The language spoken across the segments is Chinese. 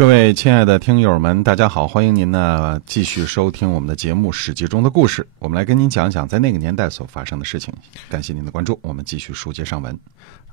各位亲爱的听友们，大家好，欢迎您呢继续收听我们的节目《史记》中的故事。我们来跟您讲讲在那个年代所发生的事情。感谢您的关注，我们继续书接上文。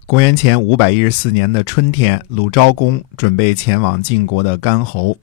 公元前五百一十四年的春天，鲁昭公准备前往晋国的干侯，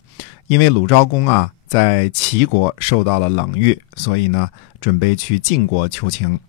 因为鲁昭公啊在齐国受到了冷遇，所以呢准备去晋国求情。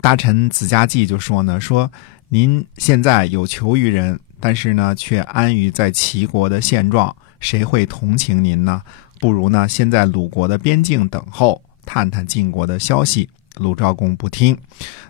大臣子家季就说呢，说您现在有求于人。但是呢，却安于在齐国的现状，谁会同情您呢？不如呢，先在鲁国的边境等候，探探晋国的消息。鲁昭公不听。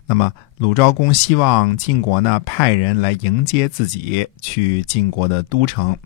那么，鲁昭公希望晋国呢派人来迎接自己去晋国的都城。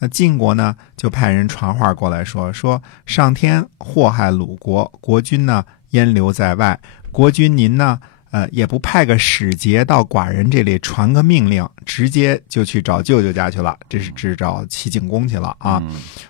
那晋国呢就派人传话过来说：说上天祸害鲁国，国君呢淹留在外，国君您呢？呃，也不派个使节到寡人这里传个命令，直接就去找舅舅家去了。这是只找齐景公去了啊。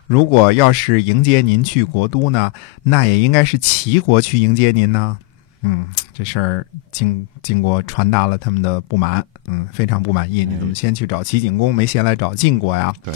如果要是迎接您去国都呢，那也应该是齐国去迎接您呢。嗯，这事儿经经过传达了他们的不满，嗯，非常不满意。你怎么先去找齐景公，没先来找晋国呀？对。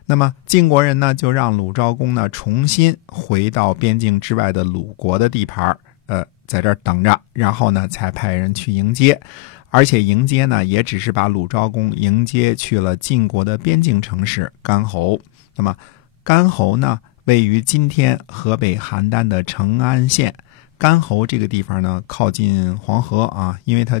那么晋国人呢，就让鲁昭公呢重新回到边境之外的鲁国的地盘呃。在这儿等着，然后呢，才派人去迎接，而且迎接呢，也只是把鲁昭公迎接去了晋国的边境城市干侯。那么，干侯呢，位于今天河北邯郸的成安县。干侯这个地方呢，靠近黄河啊，因为它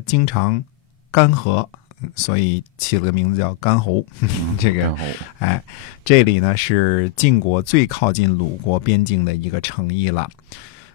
经常干涸，所以起了个名字叫干侯。这个，哎，这里呢是晋国最靠近鲁国边境的一个城邑了，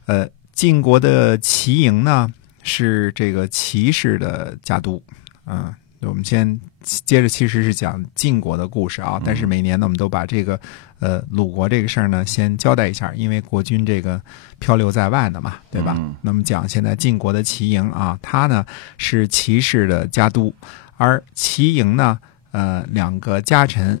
呃。晋国的齐营呢，是这个齐氏的家督，啊，我们先接着其实是讲晋国的故事啊，但是每年呢，我们都把这个呃鲁国这个事儿呢先交代一下，因为国君这个漂流在外的嘛，对吧？那么讲现在晋国的齐营啊，他呢是齐氏的家督，而齐营呢，呃，两个家臣，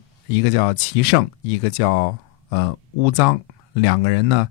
一个叫齐胜，一个叫呃乌臧，两个人呢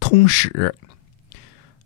通史。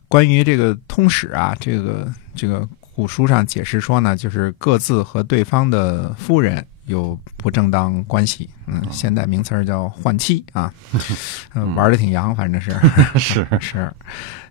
关于这个通史啊，这个这个古书上解释说呢，就是各自和对方的夫人有不正当关系，嗯，现代名词叫换妻啊，玩的挺洋，反正是。是。是。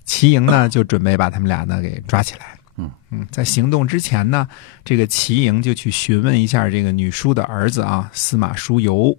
齐莹呢就准备把他们俩呢给抓起来，嗯。嗯，在行动之前呢，这个齐莹就去询问一下这个女书的儿子啊，司马叔游，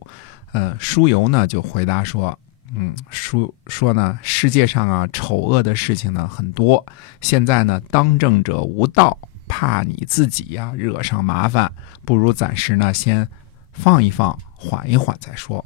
嗯，叔游呢就回答说。嗯，说说呢，世界上啊，丑恶的事情呢很多。现在呢，当政者无道，怕你自己呀惹上麻烦，不如暂时呢先放一放，缓一缓再说。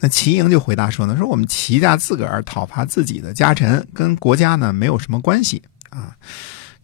那齐营就回答说呢，说我们齐家自个儿讨伐自己的家臣，跟国家呢没有什么关系啊。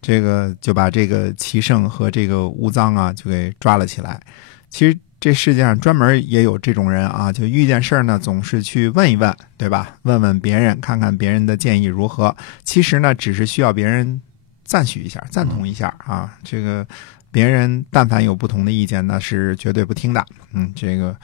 这个就把这个齐胜和这个乌臧啊就给抓了起来。其实。这世界上专门也有这种人啊，就遇见事儿呢，总是去问一问，对吧？问问别人，看看别人的建议如何。其实呢，只是需要别人赞许一下、赞同一下啊。这个别人但凡有不同的意见，那是绝对不听的。嗯，这个，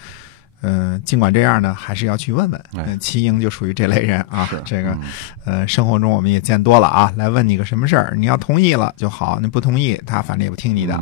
嗯，尽管这样呢，还是要去问问。嗯，齐英就属于这类人啊。这个，呃，生活中我们也见多了啊。来问你个什么事儿，你要同意了就好，你不同意，他反正也不听你的。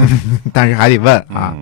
但是还得问啊。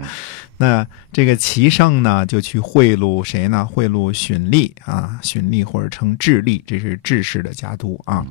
那这个齐胜呢，就去贿赂谁呢？贿赂荀立啊，荀立或者称智立，这是智氏的家督啊。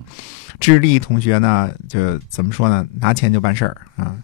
智立同学呢，就怎么说呢？拿钱就办事儿啊。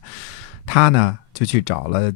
他呢，就去找了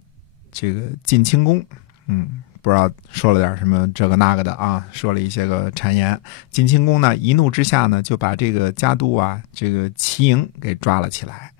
这个晋清公，嗯，不知道说了点什么这个那个的啊，说了一些个谗言。晋清公呢，一怒之下呢，就把这个家督啊，这个齐营给抓了起来。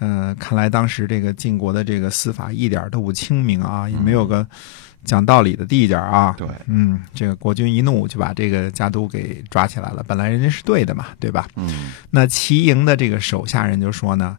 嗯，看来当时这个晋国的这个司法一点都不清明啊，也没有个讲道理的地界啊。对，嗯，这个国君一怒就把这个家督给抓起来了。本来人家是对的嘛，对吧？嗯。那齐营的这个手下人就说呢，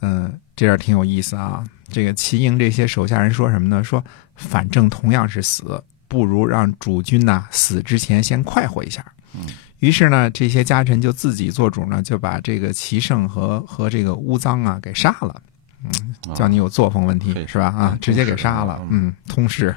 嗯，这点挺有意思啊。这个齐营这些手下人说什么呢？说反正同样是死，不如让主君呐死之前先快活一下。嗯。于是呢，这些家臣就自己做主呢，就把这个齐胜和和这个乌臧啊给杀了。嗯，叫你有作风问题是吧？啊，直接给杀了。嗯，通事。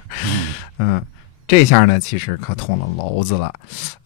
嗯，这下呢，其实可捅了娄子了，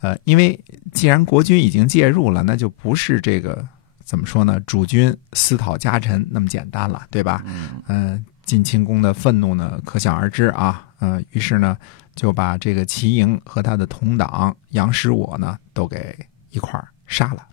呃，因为既然国君已经介入了，那就不是这个怎么说呢？主君私讨家臣那么简单了，对吧？嗯、晋清公的愤怒呢，可想而知啊。呃，于是呢，就把这个齐莹和他的同党杨师我呢，都给一块儿杀了。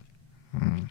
嗯，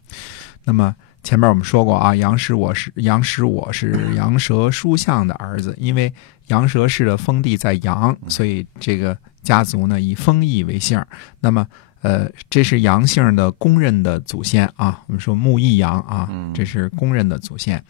那么前面我们说过啊，杨师我是杨师我是杨蛇书相的儿子，因为杨蛇氏的封地在杨，所以这个家族呢以封邑为姓。那么，呃，这是杨姓的公认的祖先啊。我们说木易杨啊，这是公认的祖先。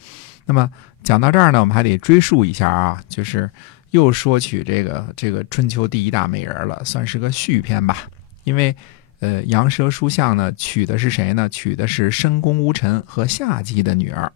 那么讲到这儿呢，我们还得追溯一下啊，就是又说起这个这个春秋第一大美人了，算是个续篇吧。因为呃，杨蛇书相呢娶的是谁呢？娶的是申公乌臣和夏姬的女儿。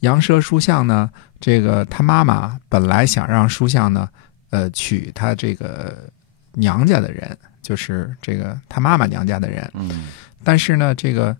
杨蛇书相呢，这个他妈妈本来想让书相呢，呃，娶他这个娘家的人，就是这个他妈妈娘家的人。嗯但是呢，这个，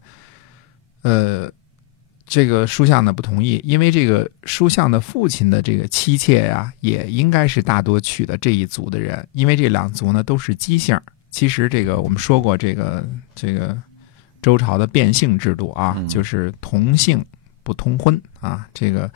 呃，这个书相呢不同意，因为这个书相的父亲的这个妻妾呀、也应该是大多娶的这一族的人，因为这两族呢都是姬姓。其实这个我们说过，这个这个周朝的变姓制度啊，嗯就是同姓不通婚啊，这个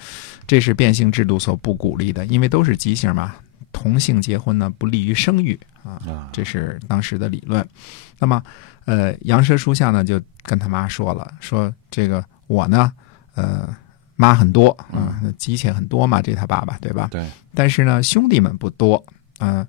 这是变姓制度所不鼓励的，因为都是姬姓嘛，同姓结婚呢不利于生育啊。啊，这是当时的理论。那么，呃，杨蛇书相呢就跟他妈说了，说这个我呢，呃，妈很多啊，姬妾很多嘛，这他爸爸对吧？对，但是呢，兄弟们不多，嗯、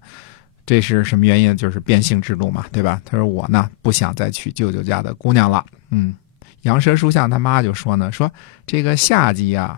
这是什么原因？就是变性之路嘛，对吧？他说我呢不想再娶舅舅家的姑娘了，嗯。杨蛇书相他妈就说呢，说这个夏姬啊，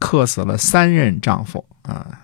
克死了三任丈夫啊、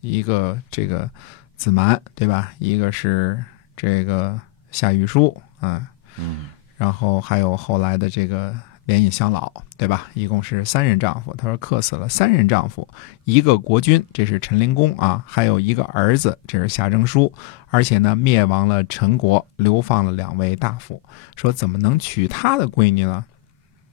一个这个子蛮，对吧？一个是这个夏玉书啊、嗯然后还有后来的这个连尹相老，对吧？一共是三任丈夫。他说克死了三任丈夫，一个国君，这是陈灵公啊，还有一个儿子，这是夏征书，而且呢灭亡了陈国，流放了两位大夫。说怎么能娶他的闺女呢？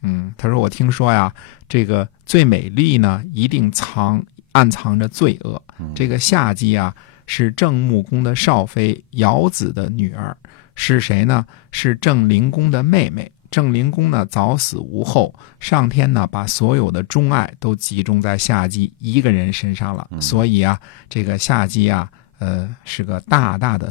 嗯，他说我听说呀，这个最美丽呢，一定藏暗藏着罪恶。这个夏姬啊，是郑穆公的少妃姚子的女儿，是谁呢？是郑灵公的妹妹。郑灵公呢早死无后，上天呢把所有的钟爱都集中在夏姬一个人身上了，所以啊，这个夏姬啊，呃，是个大大的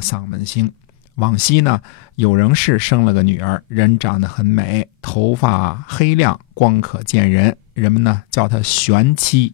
丧门星。往昔呢，有仍是生了个女儿，人长得很美，头发黑亮，光可见人，人们呢叫她玄妻。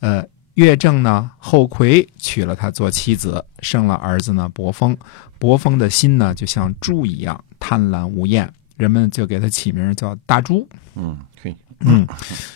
呃，乐正呢后魁娶了她做妻子，生了儿子呢伯封。伯封的心呢就像猪一样贪婪无厌，人们就给他起名叫大猪。嗯，可以，嗯，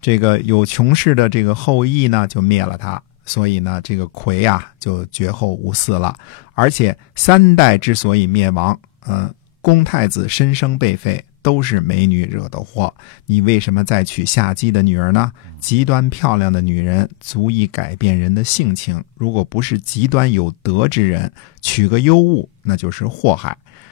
这个有穷氏的这个后裔呢，就灭了他，所以呢，这个魁啊就绝后无嗣了。而且三代之所以灭亡，嗯、公太子申生被废，都是美女惹的祸。你为什么再娶夏姬的女儿呢？极端漂亮的女人足以改变人的性情，如果不是极端有德之人，娶个尤物那就是祸害。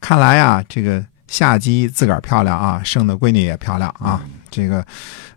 看来啊，这个夏姬自个儿漂亮啊，生的闺女也漂亮啊。这个，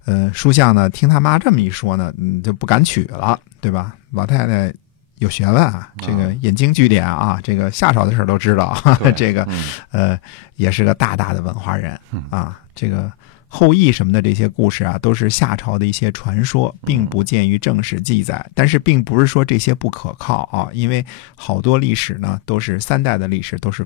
呃，书相呢，听他妈这么一说呢，嗯，就不敢娶了，对吧？老太太有学问啊，这个引经据典啊，这个夏朝的事儿都知道，这个嗯呃，也是个大大的文化人啊。这个后羿什么的这些故事啊，都是夏朝的一些传说，并不见于正史记载。但是，并不是说这些不可靠啊，因为好多历史呢，都是三代的历史，都是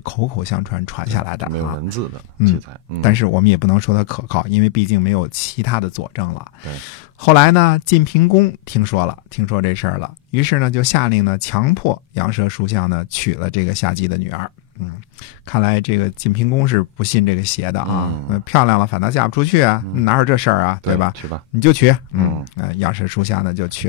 口口相传传下来的没有啊。文字的嗯记载，嗯但是我们也不能说它可靠，因为毕竟没有其他的佐证了。对，后来呢，晋平公听说了，听说这事儿了，于是呢就下令呢强迫杨蛇书相呢娶了这个夏姬的女儿。嗯，看来这个晋平公是不信这个邪的啊，嗯呃漂亮了反倒嫁不出去啊，哪有这事儿啊，对吧？去吧，你就娶，嗯，呃，杨氏书下呢就娶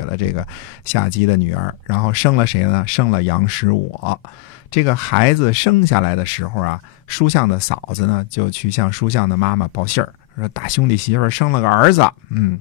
了这个夏姬的女儿，然后生了谁呢？生了杨十我。这个孩子生下来的时候啊，书相的嫂子呢就去向书相的妈妈报信儿，说大兄弟媳妇儿生了个儿子。嗯，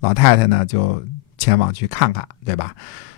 老太太呢就前往去看看，对吧？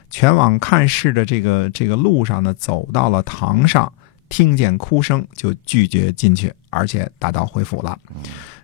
前往看事的这个这个路上呢，走到了堂上，听见哭声就拒绝进去，而且打道回府了。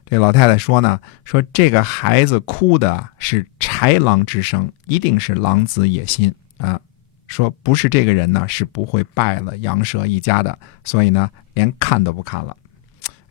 这老太太说呢，说这个孩子哭的是豺狼之声，一定是狼子野心啊。说不是这个人呢，是不会败了杨蛇一家的，所以呢，连看都不看了。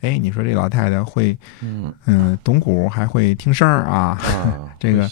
哎，你说这老太太会，嗯嗯，懂鼓还会听声儿啊？啊，这个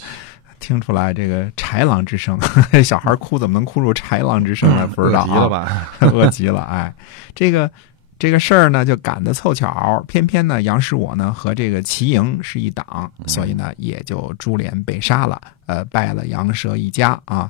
听出来这个豺狼之声，小孩哭怎么能哭出豺狼之声来？不知道、啊，饿极了吧？饿极了，哎，这个这个事儿呢，就赶得凑巧，偏偏呢，杨师我呢和这个齐营是一党，所以呢，也就株连被杀了，呃，败了杨蛇一家啊。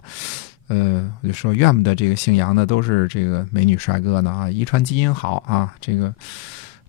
呃，我就说，怨不得这个姓杨的都是这个美女帅哥呢啊，遗传基因好啊。这个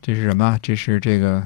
这是什么？这是这个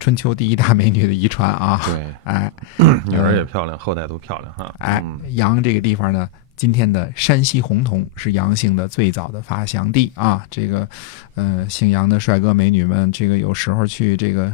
春秋第一大美女的遗传啊。对，哎，女儿也漂亮，后代都漂亮哈。哎嗯，阳这个地方呢，今天的山西洪洞是杨姓的最早的发祥地啊。这个，呃，姓杨的帅哥美女们，这个有时候去这个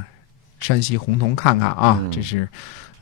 山西洪洞看看啊，嗯这是。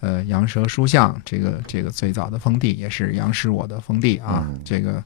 呃，羊舌书巷这个这个最早的封地，也是杨师我的封地啊，嗯这个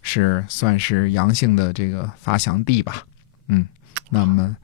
是算是杨姓的这个发祥地吧。嗯，那么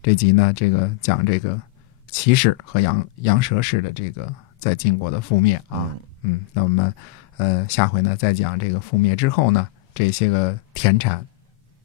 这集呢，这个讲这个齐氏和羊羊蛇氏的这个在晋国的覆灭啊。嗯嗯，那我们呃下回呢再讲这个覆灭之后呢，这些个田产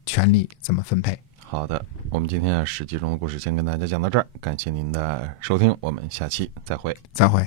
权利怎么分配。好的，我们今天啊《史记》中的故事先跟大家讲到这儿，感谢您的收听，我们下期再会。再会。